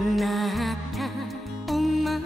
なたお前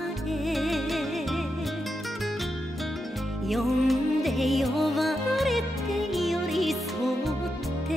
呼んで呼ばれて寄り添って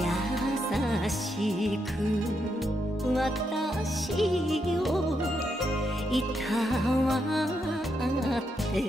優しく私をいたわって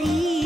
Daddy.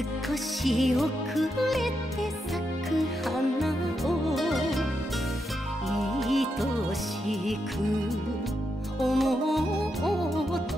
少し遅れて咲く花を愛しく思って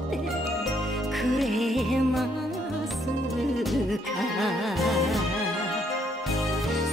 くれますか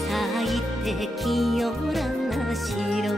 咲いて清らな白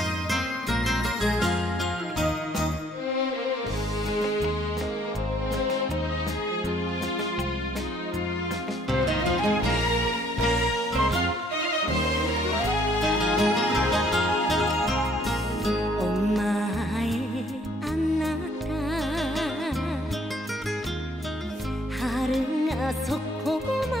るがそこまで